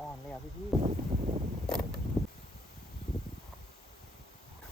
อ่อนเลยอะพี่พี่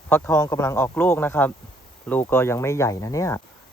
ฟักทองกำลังออกลูกนะครับ ลูกก็ยังไม่ใหญ่นะเนี่ย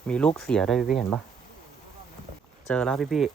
มีลูกเสียด้วยพี่เห็นปะเจอแล้วพี่พี่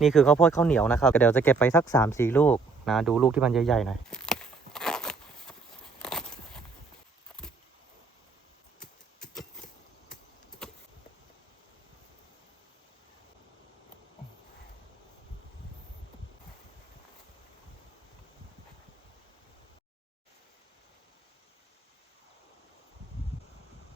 นี่คือข้าวโพดข้าวเหนียวนะครับเดี๋ยวจะเก็บไปสักสามสี่ลูกนะ ดูลูกที่มันใหญ่ๆหน่อย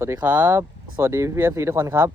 สวัสดีครับ สวัสดีพี่พีเอฟซีทุกคนครับ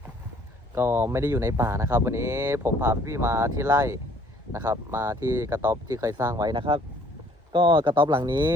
ก็ไม่ได้อยู่ในป่านะครับ วันนี้ผมพาพี่มาที่ไร่นะครับ มาที่กระต๊อบที่เคยสร้างไว้นะครับ ก็กระต๊อบหลังนี้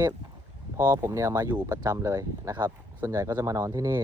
พ่อผมเนี่ยมาอยู่ประจำเลยนะครับ ส่วนใหญ่ก็จะมานอนที่นี่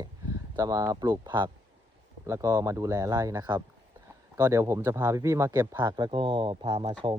จะมาปลูกผัก แล้วก็มาดูแลไร่นะครับ ก็เดี๋ยวผมจะพาพี่ๆมาเก็บผักแล้วก็พามาชม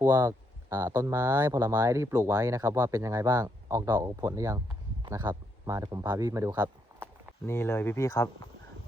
พวกต้นไม้ผลไม้ที่ปลูกไว้นะครับ ว่าเป็นยังไงบ้างออกดอกออกผลหรือยังนะครับ มาเดี๋ยวผมพาพี่มาดูครับ นี่เลยพี่ๆครับ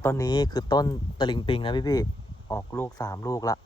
ต้นนี้คือต้นตะลิงปิงนะพี่ๆออกลูกสามลูกละ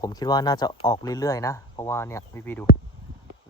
ผมคิดว่าน่าจะออกเรื่อยๆนะ เพราะว่าเนี่ยพี่ๆดู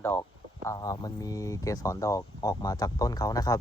ดอกอ่ามันมีเกสรดอกออกมาจากต้นเขานะครับ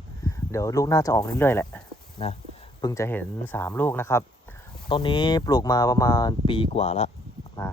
เดี๋ยวลูกน่าจะออกเรื่อยๆแหละนะเพิ่งจะเห็นสามลูกนะครับ ต้นนี้ปลูกมาประมาณปีกว่าล้วนะ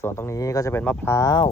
ส่วนตรงนี้ก็จะเป็นมะพร้าว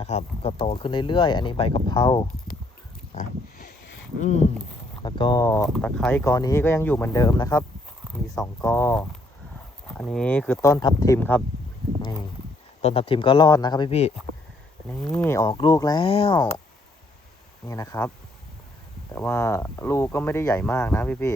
นะครับ ก็โตขึ้นเรื่อยๆ อันนี้ใบกะเพรานะอืม แล้วก็ตะไคร้กอนี้ก็ยังอยู่เหมือนเดิมนะครับ มีสองกอ อันนี้คือต้นทับทิมครับ นี่ ต้นทับทิมก็รอดนะครับพี่พี่นี่ออกลูกแล้ว นี่นะครับ แต่ว่าลูกก็ไม่ได้ใหญ่มากนะพี่พี่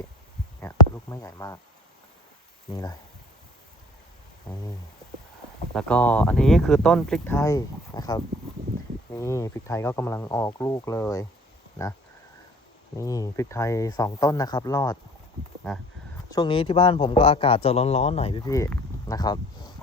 เนี่ยลูกไม่ใหญ่มาก นี่เลยนี่แล้วก็อันนี้คือต้นพริกไทยนะครับ นี่พริกไทยก็กำลังออกลูกเลยนะ นี่พริกไทยสองต้นนะครับ รอดนะช่วงนี้ที่บ้านผมก็อากาศจะร้อนๆหน่อยพี่ๆนะครับ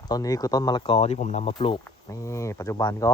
ต้นนี้คือต้นมะละกอที่ผมนำมาปลูกนี่ปัจจุบันก็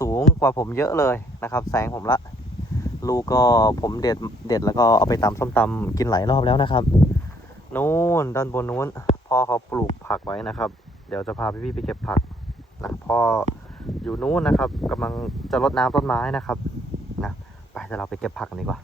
สูงกว่าผมเยอะเลยนะครับ แสงผมละ ลูกก็ผมเด็ดเด็ดแล้วก็เอาไปตำส้มตำกินหลายรอบแล้วนะครับ นู้นด้านบนนู้นพ่อเขาปลูกผักไว้นะครับ เดี๋ยวจะพาพี่ๆไปเก็บผักนะพ่ออยู่นู้นนะครับกำลังจะรดน้ำต้นไม้นะครับนะไปเดี๋ยวเราไปเก็บผักกันดีกว่า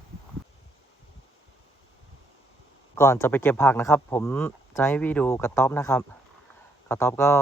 ก่อนจะไปเก็บผักนะครับ ผมจะให้พี่ดูกระต๊อบนะครับ กระต๊อบก็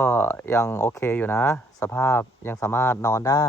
ยังโอเคอยู่นะ สภาพยังสามารถนอนได้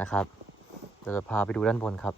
นะครับเดี๋ยวจะพาไปดูด้านบนครับ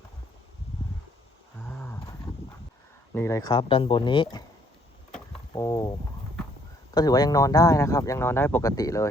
นี่เลยครับด้านบนนี้ โอ้ก็ถือว่ายังนอนได้นะครับ ยังนอนได้ปกติเลย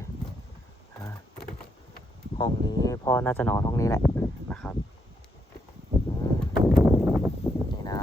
ห้องนี้พ่อน่าจะนอนห้องนี้แหละนะครับนี่นะ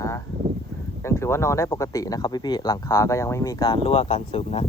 ถือว่านอนได้ปกตินะครับพี่ๆหลังคาก็ยังไม่มีการรั่วการซึมนะ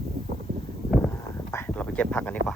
ไปเราไปเก็บผักกันดีกว่า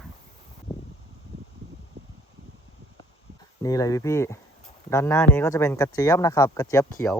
นี่เลยพี่ๆด้านหน้านี้ก็จะเป็นกระเจี๊ยบนะครับ กระเจี๊ยบเขียว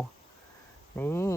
นี่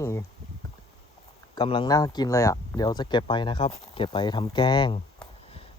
กำลังน่ากินเลยอะ่ะ เดี๋ยวจะเก็บไปนะครับ เก็บไปทำแกง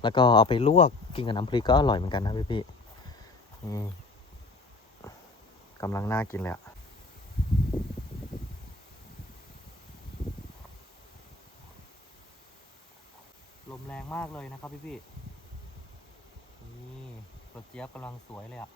แล้วก็เอาไปลวกกินกับน้ำพริกก็อร่อยเหมือนกันนะพี่ๆนี่กำลังน่ากินเลยอะ ลมแรงมากเลยนะครับพี่พี่นี่กระเจี๊ยบกำลังสวยเลยอะ่ะ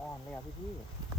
อ่อนๆเลยอะพี่พี่ๆ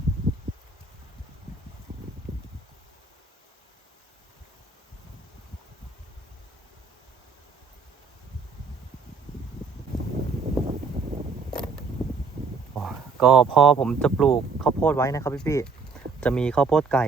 ก็พอผมจะปลูกข้าวโพดไว้นะครับพี่พี่ๆจะมีข้าวโพดไก่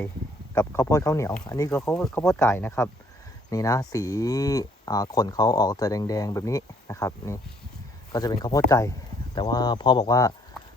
กับข้าวโพดข้าวเหนียว อันนี้ก็ข้าวข้าวโพดไก่นะครับ นี่นะสีอ่าขนเขาออกจะแดงๆแบบนี้นะครับนี่ก็จะเป็นข้าวโพดไก่ แต่ว่าพ่อบอกว่า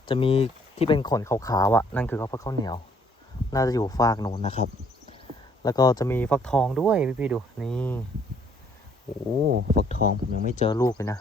จะมีที่เป็นขนขาวๆอะนั่นคือข้าวโพดข้าวเหนียว น่าจะอยู่ฝากโน้นนะครับ แล้วก็จะมีฟักทองด้วยพี่ๆดูนี่โอ้ฟักทองผมยังไม่เจอลูกเลยนะ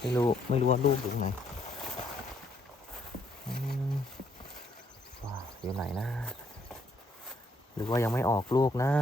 ไม่รู้ไม่รู้ว่าลูกอยู่ไหนอืมว้าว อยู่ไหนนะ หรือว่ายังไม่ออกลูกนะ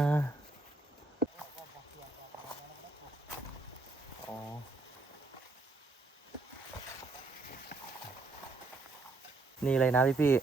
นี่เลยนะพี่พี่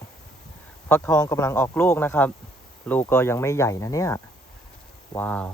ฟักทองกำลังออกลูกนะครับ ลูกก็ยังไม่ใหญ่นะเนี่ย ว้าว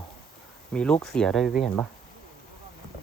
มีลูกเสียด้วยพี่เห็นปะ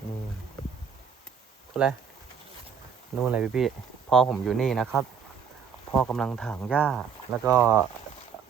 นี่ทุกแลนู่นเลยพี่พี่พอผมอยู่นี่นะครับ พ่อกำลังถางหญ้า แล้วก็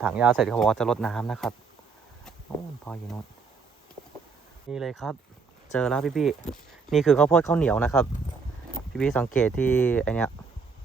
ถางหญ้าเสร็จเขาบอกว่าจะรดน้ำนะครับนู่นพ่ออยู่นู่นนี่เลยครับ เจอแล้วพี่พี่นี่คือข้าวโพดข้าวเหนียวนะครับ พี่พี่สังเกตที่ไอเนี้ย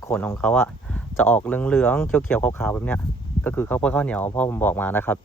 ขนของเขาอะจะออกเหลืองๆเขียวๆขาวๆแบบเนี้ย ก็คือข้าวโพดข้าวเหนียวพ่อผมบอกมานะครับ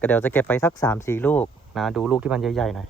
ก็เดี๋ยวจะเก็บไปสักสามสี่ลูกนะดูลูกที่มันใหญ่ๆหน่อย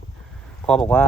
พ่อบอกว่า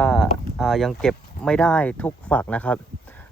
อ่ายังเก็บไม่ได้ทุกฝักนะครับ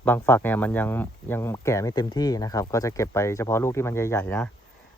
บางฝักเนี่ยมันยังยังแก่ไม่เต็มที่นะครับ ก็จะเก็บไปเฉพาะลูกที่มันใหญ่ๆนะ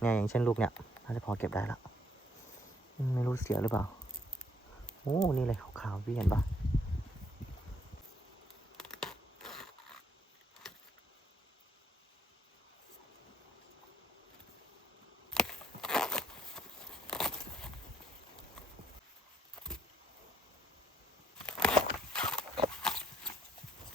เนี่ยอย่างเช่นลูกเนี่ยน่าจะพอเก็บได้ละไม่รู้เสียหรือเปล่าโอ้นี่เลยขาวๆพี่เห็นปะ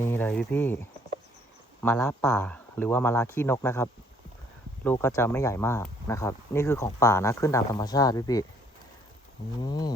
นี่เลยพี่พี่มาลาป่าหรือว่ามาลาขี้นกนะครับ ลูกก็จะไม่ใหญ่มากนะครับ นี่คือของป่านะขึ้นตามธรรมชาติพี่พี่นี่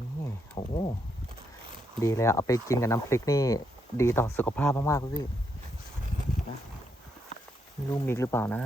นี่โอ้ดีเลยเอาไปกินกับน้ำพริกนี่ดีต่อสุขภาพมากๆพี่พี่ลูกมีอีกหรือเปล่านะ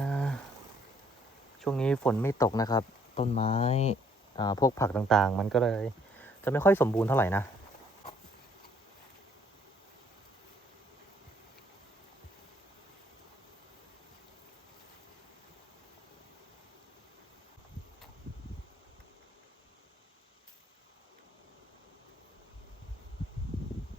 ช่วงนี้ฝนไม่ตกนะครับ ต้นไม้อ่าพวกผักต่างๆ มันก็เลย จะไม่ค่อยสมบูรณ์เท่าไหร่นะ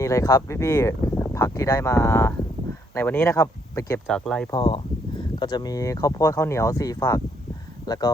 นี่เลยครับพี่ๆผักที่ได้มาในวันนี้นะครับ ไปเก็บจากไร่พ่อ ก็จะมีข้าวโพดข้าวเหนียวสี่ฝัก แล้วก็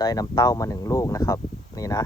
ได้น้ำเต้ามาหนึ่งลูกนะครับ นี่นะ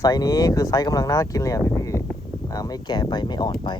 ไซส์นี้คือไซส์กำลังน่ากินเลยอ่พี่ๆอ่ไม่แก่ไปไม่อ่อนไป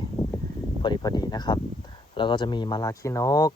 พอดีพอดีนะครับ แล้วก็จะมีมะลาคินก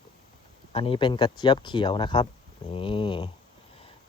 อันนี้เป็นกระเจี๊ยบเขียวนะครับ นี่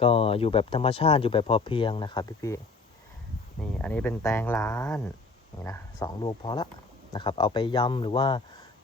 ก็อยู่แบบธรรมชาติอยู่แบบพอเพียงนะครับพี่ๆนี่อันนี้เป็นแตงล้านนี่นะสองลูกพอละ นะครับ เอาไปยำหรือว่า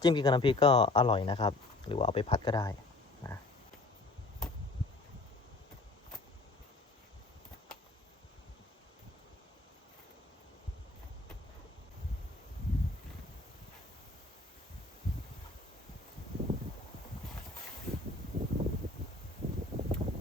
จิ้มกินกับน้ำพริกก็อร่อยนะครับ หรือว่าเอาไปผัดก็ได้นะ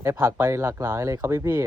ได้ผักไปหลากหลายเลยครับพี่พี่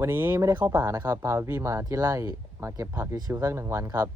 วันนี้ไม่ได้เข้าป่านะครับ พาพี่มาที่ไร่มาเก็บผักชิวๆสักหนึ่งวันครับ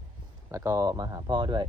แล้วก็มาหาพ่อด้วย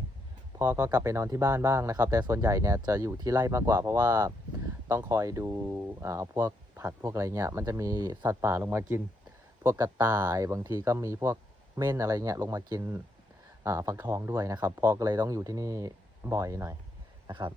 พ่อก็กลับไปนอนที่บ้านบ้างนะครับ แต่ส่วนใหญ่เนี่ยจะอยู่ที่ไร่มากกว่า เพราะว่าต้องคอยดูอ่าพวกผักพวกอะไรเงี้ยมันจะมีสัตว์ป่าลงมากิน พวกกระต่ายบางทีก็มีพวกเม่นอะไรเงี้ยลงมากินอ่าฟักทองด้วยนะครับ พ่อก็เลยต้องอยู่ที่นี่บ่อยหน่อยนะครับ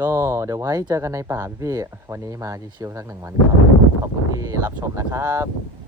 ก็เดี๋ยวไว้เจอกันในป่าพี่ๆวันนี้มาชิวๆสักหนึ่งวันครับ ขอบคุณที่รับชมนะครับ